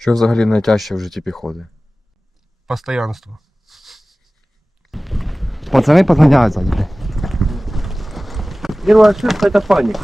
Що взагалі найтяжче в житті піхоти? Постоянство. Пацаны подгоняют сзади. Первая ошибка это паника.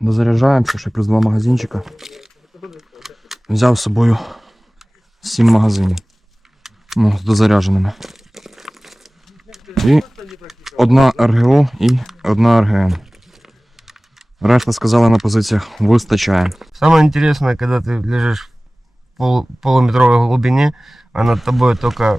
Дозаряджаємося, ще плюс два магазинчика. Взяв з собою 7 магазинів. Ну, з дозарядженими. І одна РГО і одна РГН. Решта сказала на позиціях вистачає. Самое интересное, когда ты лежишь в пол- полуметровой глубине, а над тобой только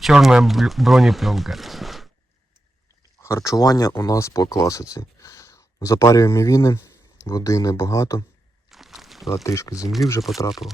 черная бронепленка. Харчування у нас по класиці. Запарюємо віни, води небагато. Да, трішки землі вже потрапило.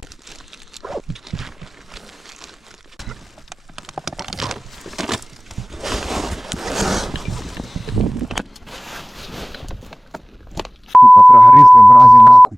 Сука, прогризли мразі нахуй.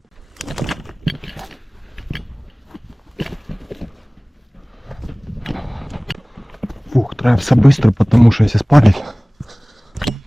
Фух, треба все швидко, тому що якщо спалять,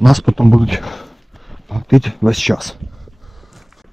нас потім будуть гатити весь час.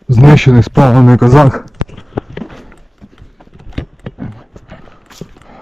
Знищений спалений козак.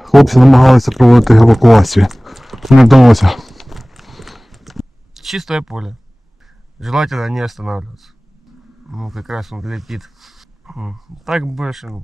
Хлопці намагалися проводити евакуацію. Не вдалося. Чистое поле. Желательно не останавливаться. Ну, как раз он летит. М, Так больше, ну,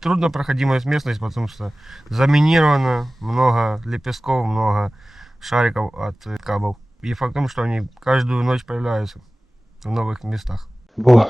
трудно проходимая местность, потому что заминировано, много лепестков, много шариков от э, кабов. И факт в том, что они каждую ночь появляются в новых местах. бо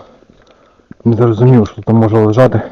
не зрозумів, що там може лежати.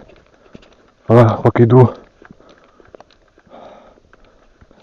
Але поки йду.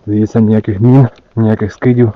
Здається, ніяких мін, ніяких скидів.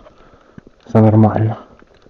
Все нормально.